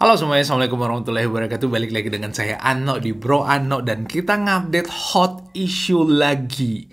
Halo semuanya, Assalamualaikum warahmatullahi wabarakatuh. Balik lagi dengan saya Ano di Bro Ano Dan kita ngupdate hot issue lagi.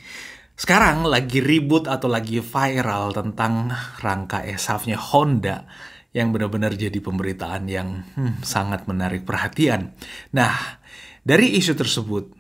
Sekarang lagi ribut atau lagi viral tentang rangka ESAF-nya Honda Yang benar-benar jadi pemberitaan yang hmm, sangat menarik perhatian. Nah, dari isu tersebut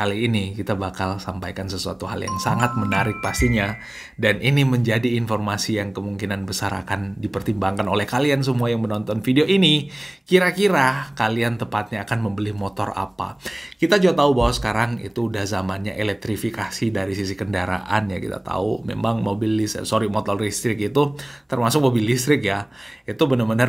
Kali ini kita bakal sampaikan sesuatu hal yang sangat menarik pastinya dan ini menjadi informasi yang kemungkinan besar akan dipertimbangkan oleh kalian semua yang menonton video ini. Kira-kira kalian tepatnya akan membeli motor apa? Kita juga tahu bahwa sekarang itu udah zamannya elektrifikasi dari sisi kendaraan ya kita tahu memang mobil listrik, sorry motor listrik itu termasuk mobil listrik ya itu benar-benar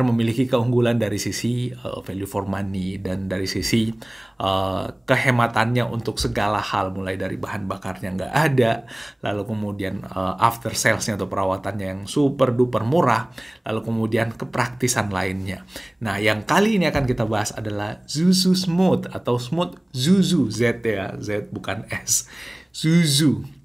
memiliki keunggulan dari sisi uh, value for money dan dari sisi uh, kehematannya untuk segala hal mulai dari bahan bakarnya nggak ada lalu kemudian uh, after salesnya atau perawatannya yang super duper murah lalu kemudian kepraktisan lainnya. Nah yang kali ini akan kita bahas adalah Zuzu Smooth atau Smooth Zuzu Z ya Z bukan S. Zuzu.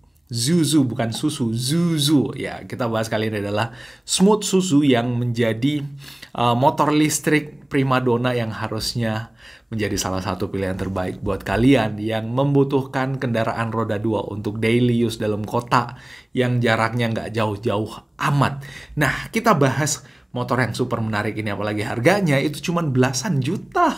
Zuzu bukan susu, Zuzu. Ya, kita bahas kali ini adalah smooth susu yang menjadi uh, motor listrik primadona yang harusnya menjadi salah satu pilihan terbaik buat kalian yang membutuhkan kendaraan roda dua untuk daily use dalam kota yang jaraknya nggak jauh-jauh amat. Nah, kita bahas motor yang super menarik ini apalagi harganya itu cuma belasan juta.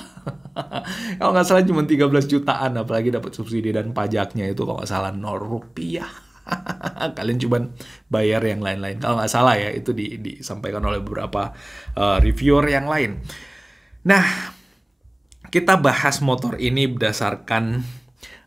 kalau nggak salah cuma 13 jutaan apalagi dapat subsidi dan pajaknya itu kalau nggak salah 0 rupiah. Kalian cuma bayar yang lain-lain. Kalau nggak salah ya itu di, disampaikan oleh beberapa uh, reviewer yang lain. Nah, kita bahas motor ini berdasarkan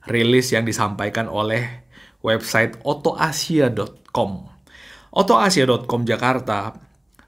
rilis yang disampaikan oleh website otoasia.com. Otoasia.com Jakarta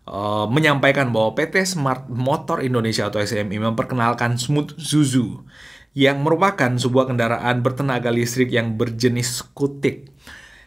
uh, menyampaikan bahwa PT Smart Motor Indonesia atau SMI memperkenalkan Smooth Zuzu yang merupakan sebuah kendaraan bertenaga listrik yang berjenis skutik.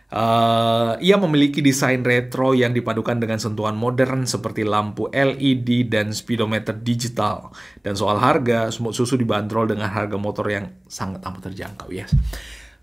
Uh, ia memiliki desain retro yang dipadukan dengan sentuhan modern seperti lampu LED dan speedometer digital. Dan soal harga, Smooth Susu dibanderol dengan harga motor yang sangat amat terjangkau, yes.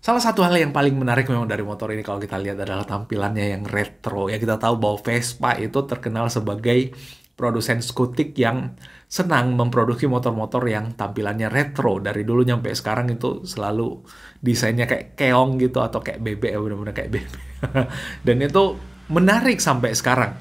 Salah satu hal yang paling menarik memang dari motor ini kalau kita lihat adalah tampilannya yang retro. Ya kita tahu bahwa Vespa itu terkenal sebagai produsen skutik yang senang memproduksi motor-motor yang tampilannya retro dari dulu nyampe sekarang itu selalu desainnya kayak keong gitu atau kayak bebek ya benar-benar kayak bebek dan itu menarik sampai sekarang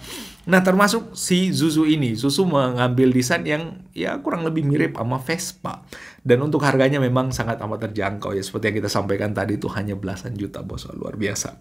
Nah, termasuk si Zuzu ini. Zuzu mengambil desain yang ya kurang lebih mirip sama Vespa. Dan untuk harganya memang sangat amat terjangkau ya. Seperti yang kita sampaikan tadi itu hanya belasan juta bos. Luar biasa.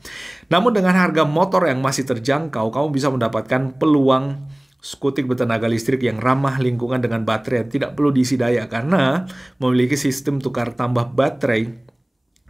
Namun dengan harga motor yang masih terjangkau, kamu bisa mendapatkan peluang skutik bertenaga listrik yang ramah lingkungan dengan baterai yang tidak perlu diisi daya karena memiliki sistem tukar tambah baterai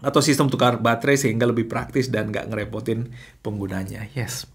atau sistem tukar baterai sehingga lebih praktis dan nggak ngerepotin penggunanya. Yes.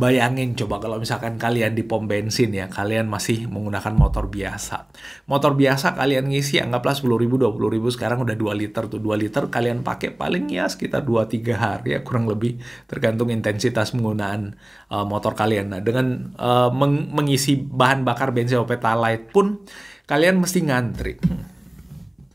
Bayangin coba kalau misalkan kalian di pom bensin ya, kalian masih menggunakan motor biasa. Motor biasa kalian ngisi anggaplah 10 ribu, 20 ribu, sekarang udah 2 liter tuh. 2 liter kalian pakai paling ya sekitar 2-3 hari ya, kurang lebih tergantung intensitas penggunaan uh, motor kalian. Nah, dengan uh, meng mengisi bahan bakar bensin atau petalite pun kalian mesti ngantri.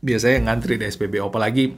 Biasanya ngantri di SPBU, apalagi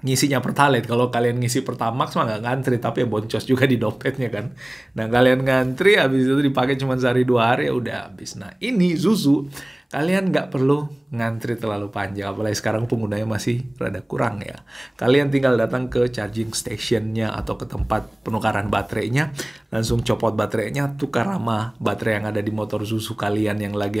ngisinya pertalite. Kalau kalian ngisi pertamax mah nggak ngantri, tapi ya boncos juga di dompetnya kan. Nah kalian ngantri, habis itu dipakai cuma sehari dua hari ya udah habis. Nah ini Zuzu, kalian nggak perlu ngantri terlalu panjang, apalagi sekarang penggunanya masih rada kurang ya. Kalian tinggal datang ke charging stationnya atau ke tempat penukaran baterainya, langsung copot baterainya, tukar sama baterai yang ada di motor Zuzu kalian yang lagi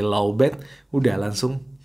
low bed, udah langsung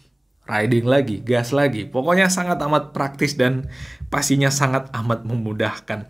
riding lagi, gas lagi. Pokoknya sangat amat praktis dan pastinya sangat amat memudahkan.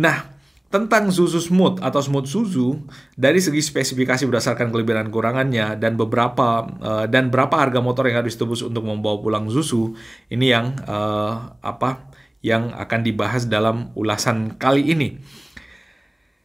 Nah, tentang Zuzu Smooth atau Smooth Zuzu dari segi spesifikasi berdasarkan kelebihan kurangannya dan beberapa uh, dan berapa harga motor yang harus ditebus untuk membawa pulang Zuzu ini yang uh, apa yang akan dibahas dalam ulasan kali ini.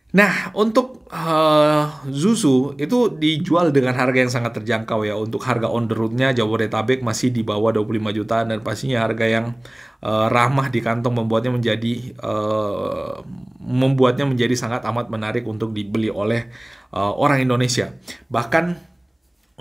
Nah, untuk uh, Zuzu itu dijual dengan harga yang sangat terjangkau ya. Untuk harga on the road-nya Jabodetabek masih di bawah 25 jutaan dan pastinya harga yang uh, ramah di kantong membuatnya menjadi uh, membuatnya menjadi sangat amat menarik untuk dibeli oleh uh, orang Indonesia. Bahkan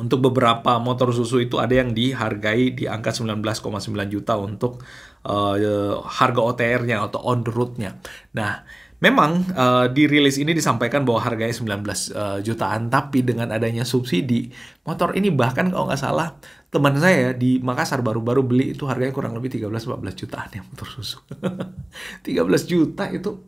untuk beberapa motor susu itu ada yang dihargai di angka 19,9 juta untuk uh, harga OTR-nya atau on the road-nya. Nah, Memang uh, di rilis ini disampaikan bahwa harganya 19 uh, jutaan, tapi dengan adanya subsidi, motor ini bahkan kalau nggak salah teman saya di Makassar baru-baru beli itu harganya kurang lebih 13-14 jutaan ya motor susu. 13 juta itu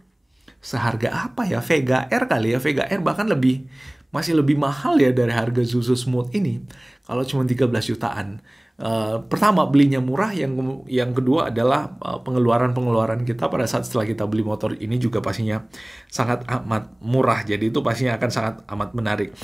seharga apa ya? Vega R kali ya, Vega R bahkan lebih masih lebih mahal ya dari harga Suzu Smooth ini. Kalau cuma 13 jutaan. Uh, pertama belinya murah, yang yang kedua adalah uh, pengeluaran-pengeluaran kita pada saat setelah kita beli motor ini juga pastinya sangat amat murah. Jadi itu pastinya akan sangat amat menarik.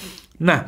Nah,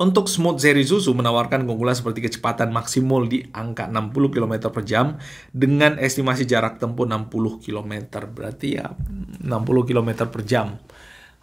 untuk Smooth seri Suzu menawarkan keunggulan seperti kecepatan maksimal di angka 60 km per jam dengan estimasi jarak tempuh 60 km. Berarti ya 60 km per jam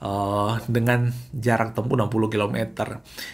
uh, dengan jarak tempuh 60 km.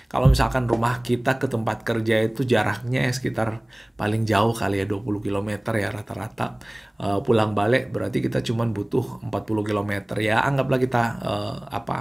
Kalau misalkan rumah kita ke tempat kerja itu jaraknya ya sekitar paling jauh kali ya 20 km ya rata-rata. Uh, pulang balik berarti kita cuma butuh 40 km ya anggaplah kita uh, apa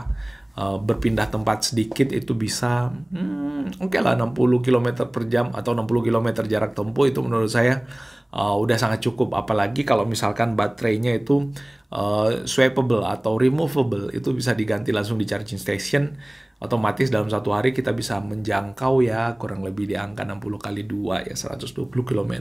uh, berpindah tempat sedikit itu bisa hmm, oke okay lah 60 km per jam atau 60 km jarak tempuh itu menurut saya uh, udah sangat cukup. Apalagi kalau misalkan baterainya itu uh, swappable atau removable itu bisa diganti langsung di charging station. Otomatis dalam satu hari kita bisa menjangkau ya kurang lebih di angka 60 kali 2 ya 120 km.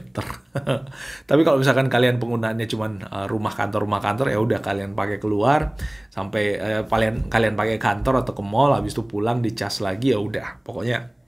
Tapi kalau misalkan kalian penggunaannya cuma uh, rumah kantor rumah kantor ya udah kalian pakai keluar sampai uh, kalian kalian pakai kantor atau ke mall habis itu pulang dicas lagi ya udah. Pokoknya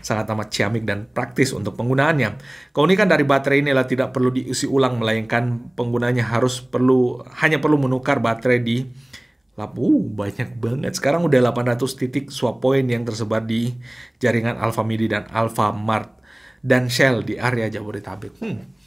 sangat amat ciamik dan praktis untuk penggunaannya. Keunikan dari baterai ini adalah tidak perlu diisi ulang melainkan penggunanya harus perlu hanya perlu menukar baterai di lab. Uh, banyak banget. Sekarang udah 800 titik swap point yang tersebar di jaringan Alfamidi dan Alfamart dan Shell di area Jabodetabek. Hmm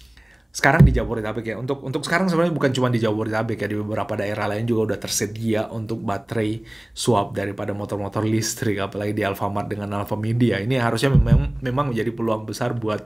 sekarang di Jabodetabek ya. Untuk untuk sekarang sebenarnya bukan cuma di Jabodetabek ya, di beberapa daerah lain juga udah tersedia untuk baterai swap daripada motor-motor listrik apalagi di Alfamart dengan Alfamedia. Ini harusnya memang memang menjadi peluang besar buat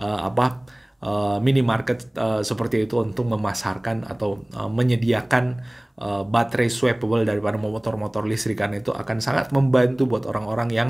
uh, apa uh, minimarket uh, seperti itu untuk memasarkan atau uh, menyediakan uh, baterai swappable daripada motor-motor listrik kan itu akan sangat membantu buat orang-orang yang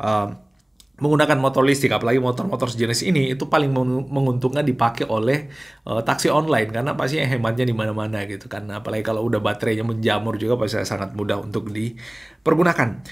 uh, menggunakan motor listrik apalagi motor-motor sejenis ini itu paling menguntungkan dipakai oleh uh, taksi online karena pasti hematnya di mana-mana gitu kan apalagi kalau udah baterainya menjamur juga pasti sangat mudah untuk dipergunakan.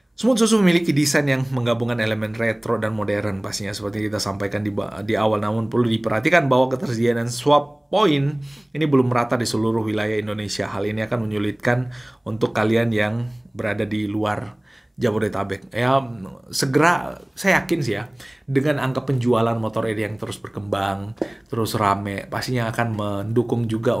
Smooth Susu memiliki desain yang menggabungkan elemen retro dan modern pastinya seperti kita sampaikan di, di awal namun perlu diperhatikan bahwa ketersediaan swap point ini belum merata di seluruh wilayah Indonesia. Hal ini akan menyulitkan untuk kalian yang berada di luar Jabodetabek. Ya segera saya yakin sih ya dengan angka penjualan motor ini yang terus berkembang, terus rame, pastinya akan mendukung juga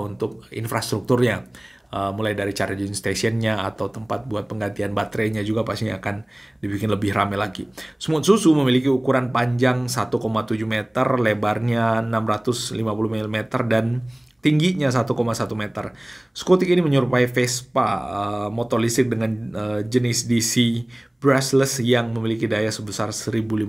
untuk infrastrukturnya. Uh, mulai dari charging stationnya atau tempat buat penggantian baterainya juga pastinya akan dibikin lebih rame lagi. Smooth Susu memiliki ukuran panjang 1,7 meter, lebarnya 650 mm dan tingginya 1,1 meter. Skutik ini menyerupai Vespa uh, motor listrik dengan uh, jenis DC brushless yang memiliki daya sebesar 1500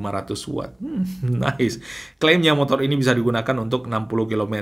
watt. Hmm, nice. Klaimnya motor ini bisa digunakan untuk 60 km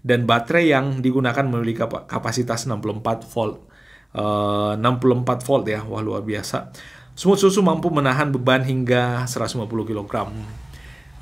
dan baterai yang digunakan memiliki kapasitas 64 volt. Uh, 64 volt ya, wah luar biasa. Smooth susu mampu menahan beban hingga 150 kg.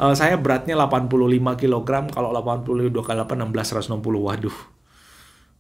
Uh, saya beratnya 85 kg, kalau 82 kali 8 16 160. Waduh.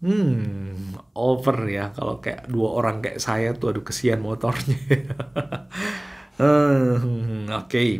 Hmm, over ya kalau kayak dua orang kayak saya tuh aduh kesian motornya. uh, Oke. Okay.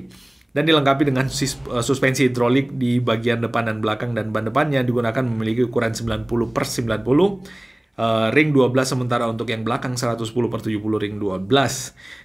Dan dilengkapi dengan eh, suspensi hidrolik di bagian depan dan belakang dan ban depannya digunakan memiliki ukuran 90 per 90 uh, ring 12 sementara untuk yang belakang 110 per 70 ring 12.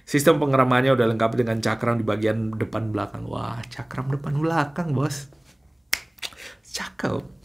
Sistem pengeremannya udah lengkap dengan cakram di bagian depan belakang. Wah, cakram depan belakang, bos. Cakep.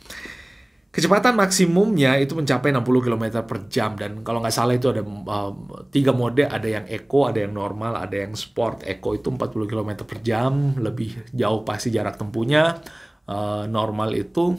Kecepatan maksimumnya itu mencapai 60 km per jam dan kalau nggak salah itu ada uh, tiga mode, ada yang eco, ada yang normal, ada yang sport. Eco itu 40 km per jam, lebih jauh pasti jarak tempuhnya. Uh, normal itu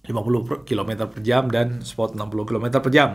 50 km per jam dan sport 60 km per jam.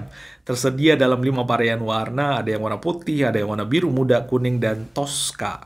Tersedia dalam 5 varian warna, ada yang warna putih, ada yang warna biru, muda, kuning, dan Tosca.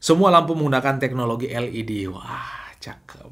Semua lampu menggunakan teknologi LED. Wah, cakep.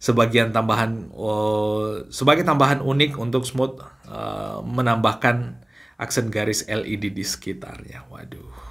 Sebagian tambahan, oh, sebagai tambahan unik untuk smooth uh, menambahkan aksen garis LED di sekitarnya. Waduh,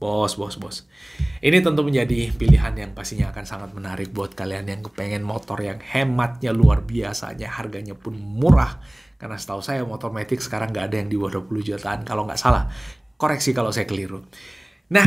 Bos, bos, bos. Ini tentu menjadi pilihan yang pastinya akan sangat menarik buat kalian yang kepengen motor yang hematnya luar biasanya, harganya pun murah. Karena setahu saya motor Matic sekarang nggak ada yang di bawah 20 jutaan kalau nggak salah. Koreksi kalau saya keliru. Nah,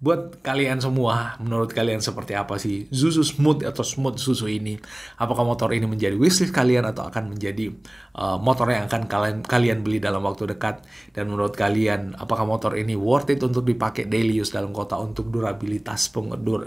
Buat kalian semua, menurut kalian seperti apa sih Zuzu Smooth atau Smooth Zuzu ini? Apakah motor ini menjadi wishlist kalian atau akan menjadi uh, motor yang akan kalian kalian beli dalam waktu dekat? Dan menurut kalian, apakah motor ini worth it untuk dipakai daily use dalam kota untuk durabilitas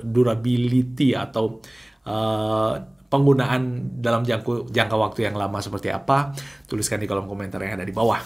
durability atau uh, penggunaan dalam jangka, jangka waktu yang lama seperti apa, tuliskan di kolom komentar yang ada di bawah.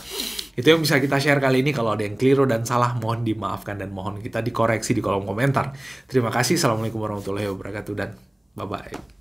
Itu yang bisa kita share kali ini. Kalau ada yang keliru dan salah, mohon dimaafkan dan mohon kita dikoreksi di kolom komentar. Terima kasih. Assalamualaikum warahmatullahi wabarakatuh dan bye-bye.